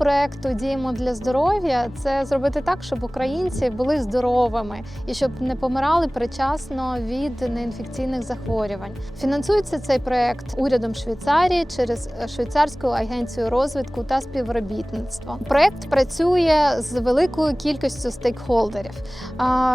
Проекту Діємо для здоров'я це зробити так, щоб українці були здоровими і щоб не помирали передчасно від неінфекційних захворювань. Фінансується цей проект урядом Швейцарії через швейцарську агенцію розвитку та співробітництва. Проект працює з великою кількістю стейкхолдерів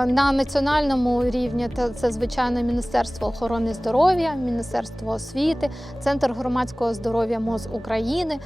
на національному рівні. Це звичайно Міністерство охорони здоров'я, Міністерство освіти, Центр громадського здоров'я МОЗ України.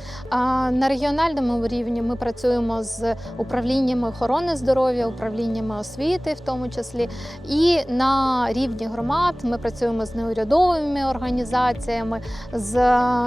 На регіональному рівні ми працюємо з управліннями охорони здоров'я, управліннями освіти, в тому числі. І на рівні громад ми працюємо з неурядовими організаціями, з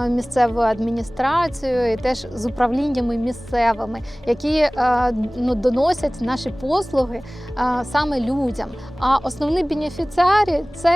місцевою адміністрацією і теж з управліннями місцевими, які е, ну, доносять наші послуги е, саме людям. А основні бенефіціарі це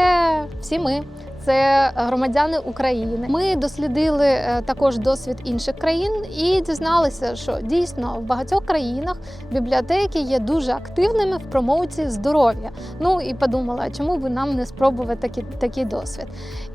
всі ми. Це громадяни України. Ми дослідили е, також досвід інших країн і дізналися, що дійсно в багатьох країнах бібліотеки є дуже активними в промоції здоров'я. Ну і подумала, чому би нам не спробувати такий, такий досвід?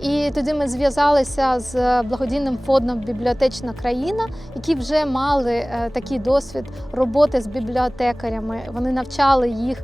І тоді ми зв'язалися з благодійним фондом Бібліотечна країна, які вже мали е, такий досвід роботи з бібліотекарями. Вони навчали їх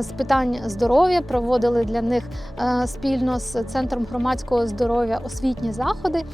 з питань здоров'я, проводили для них е, спільно з центром громадського здоров'я освітні заходи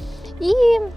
і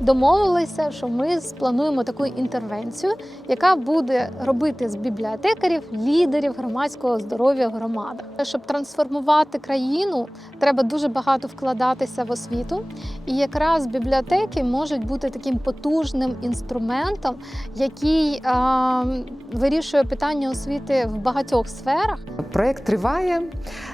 домовилися, що ми сплануємо таку інтервенцію, яка буде робити з бібліотекарів лідерів громадського здоров'я в громадах. Щоб трансформувати країну, треба дуже багато вкладатися в освіту, і якраз бібліотеки можуть бути таким потужним інструментом, який а, вирішує питання освіти в багатьох сферах. Проект триває.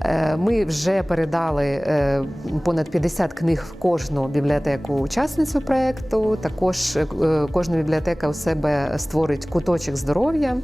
Е, Ми вже передали е, понад 50 книг в кожну бібліотеку учасницю проекту. Також е, кожна бібліотека у себе створить куточок здоров'я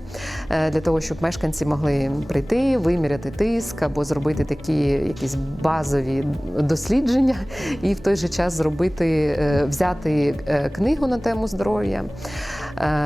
для того, щоб мешканці могли прийти, виміряти тиск або зробити такі якісь базові дослідження, і в той же час зробити, взяти книгу на тему здоров'я,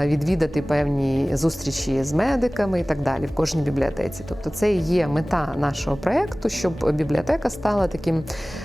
відвідати певні зустрічі з медиками і так далі в кожній бібліотеці. Тобто, це і є мета нашого проекту, щоб бібліотека стала таким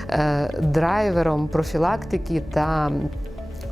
е, драйвером профілактики та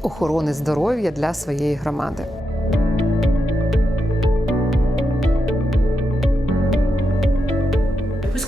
охорони здоров'я для своєї громади.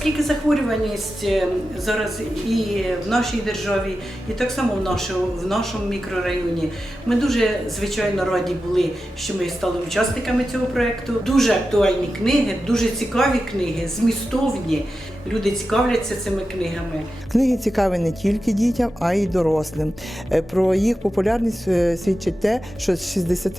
Оскільки захворюваність е, зараз і в нашій державі, і так само в нашому, в нашому мікрорайоні, ми дуже звичайно раді були, що ми стали учасниками цього проєкту. Дуже актуальні книги, дуже цікаві книги, змістовні. Люди цікавляться цими книгами. Книги цікаві не тільки дітям, а й дорослим. Е, Про їх популярність е, свідчить те, що з 60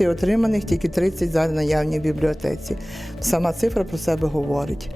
отриманих тільки 30 зараз наявні в бібліотеці. Сама цифра про себе говорить.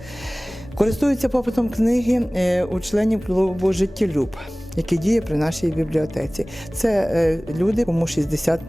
Користуються попитом книги е, у членів клубу Життєлюб, який діє при нашій бібліотеці. Це е, люди, кому 60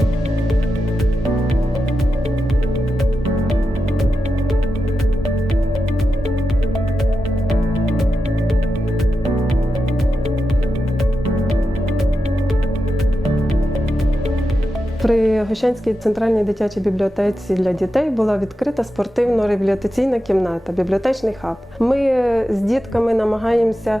При Гощанській центральній дитячій бібліотеці для дітей була відкрита спортивно-реабілітаційна кімната, бібліотечний хаб. Ми з дітками намагаємося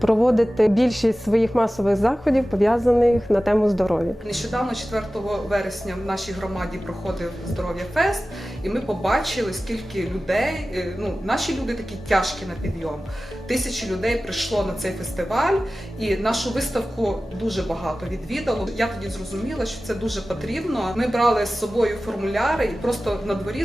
проводити більшість своїх масових заходів, пов'язаних на тему здоров'я. Нещодавно, 4 вересня, в нашій громаді проходив здоров'я фест, і ми побачили, скільки людей, е, ну наші люди такі тяжкі на підйом. Тисячі людей прийшло на цей фестиваль, і нашу виставку дуже багато відвідало. Я тоді зрозуміла, що це дуже потрібно. Ми брали з собою формуляри і просто на дворі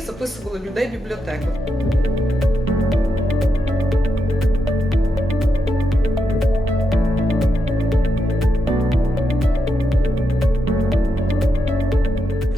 записували людей в бібліотеку.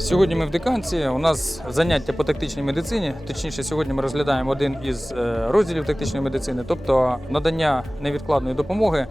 Сьогодні ми в диканці. У нас заняття по тактичній медицині. Точніше, сьогодні ми розглядаємо один із е, розділів тактичної медицини, тобто надання невідкладної допомоги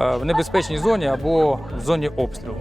е, в небезпечній зоні або в зоні обстрілу.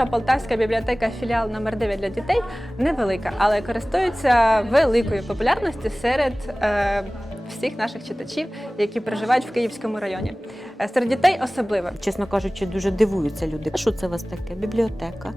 Наша полтавська бібліотека філіал номер 9 для дітей невелика, але користується великою популярністю серед е, всіх наших читачів, які проживають в Київському районі. Е, Серед дітей особливо. Чесно кажучи, дуже дивуються люди. Що це у вас таке? Бібліотека.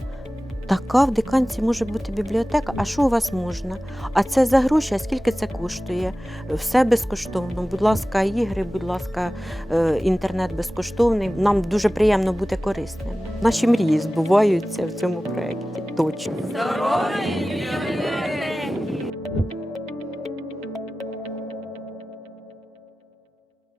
Така в диканці може бути бібліотека. А що у вас можна? А це за гроші, а скільки це коштує? Все безкоштовно. Будь ласка, ігри, будь ласка, е, інтернет безкоштовний. Нам дуже приємно бути корисними. Наші мрії збуваються в цьому проєкті. Точно. Здоров'я